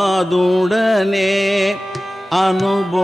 சிவமாதுடனே அனுபோகமதாய்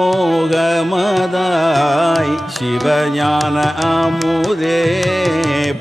சிவஞான அமுதே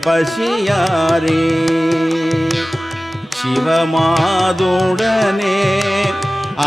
பசியாரே சிவமாதுடனே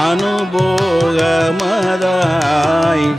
அனுபோகமதாய்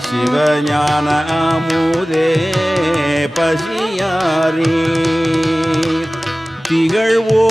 சிவஞான அமுதே பசியாரே திகழ்வோ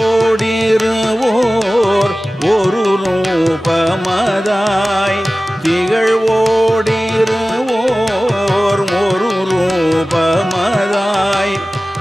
ரூபமதாய் திகழ்வோடிருவோர் ஒரு ரூபமதாய்.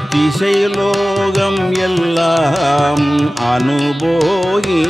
திசைலோகம் எல்லாம் அனுபோகி.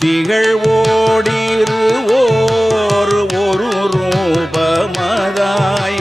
திகழ்வோடிருவோர் ஒரு ரூபமதாய்.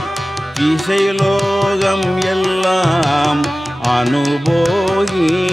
திசைலோகம் எல்லாம் அனுபோகி.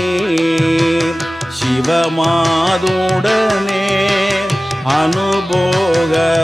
சிவமாதுடனே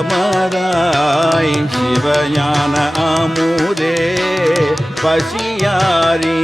அனுபோகமதாய் சிவஞான அமுதே பசியாரி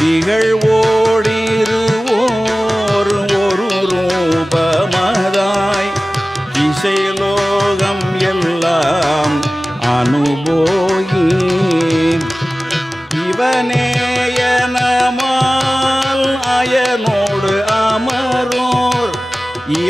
திகழ் ஓடி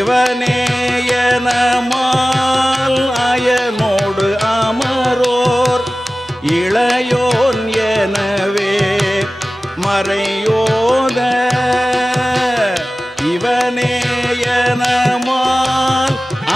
இவனேயனமால் அயனோடு அமரோர். இளையோன் எனவே மறையோத. இவனேயனமால்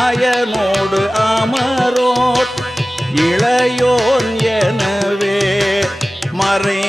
அயனோடு அமரோர். இளையோன் எனவே மறை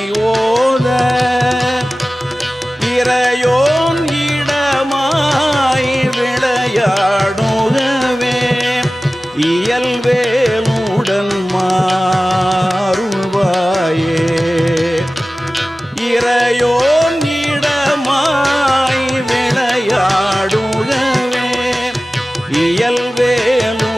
இயல்வே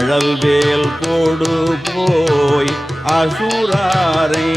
தழல்வேல் கொடு போய் அசுராரே.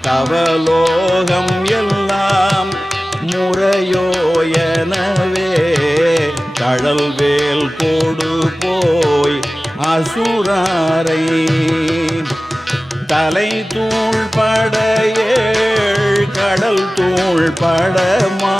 தவலோகம் எல்லாம் முறையோ எனவே தழல்வேல் கொடு போய் அசுராரை. தலை தூள் படையேள் கடல் தூள் படமா.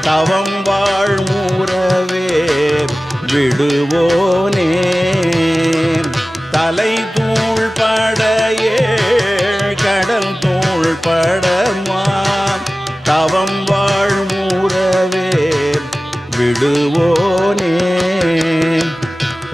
தவம் வாழ் முறவே விடுவோனே. தலை தூள் படையே கடல் தூள் படமா தவம் வாழ்மூறவே விடுவோனே.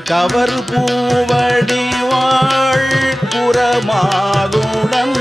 கவர் பூவடி வாழ் புறமாதுடன்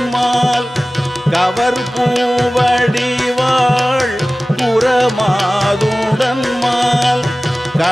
கவர் பூவடி வாழ் புறமாதுடன்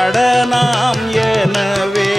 கடனாம் எனவே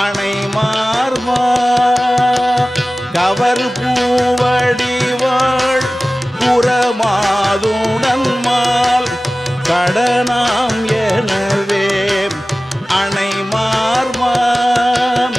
அணை மார்பா கவர் பூவடி வாழ் புறமாதுடன் மால் கடனாம் எனவே அணை மார்பாம்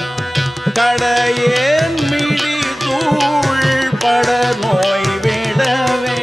கடையேன் மிடி தூள் பட நோய் விடவே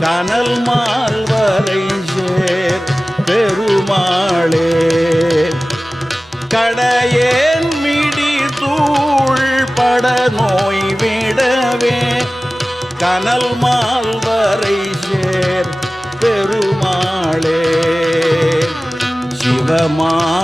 கனல் மா நாளே. கடையேன் மிடி தூள் பட நோய் விடவே. கனல் மால்வரை சேர் பெருமாளே. சிவமாதுடனே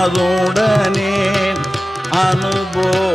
அனுபோகமதாய்.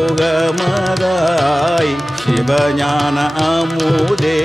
சிவஞான அமுதே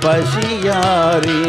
பசியாரி.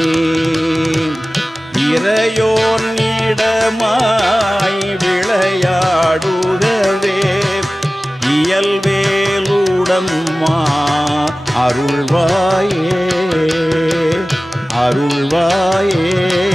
இறையோன் இடமாய் விளையாடுகவே இயல்வேலுடம்மா அருள்வாயே அருள்வாயே.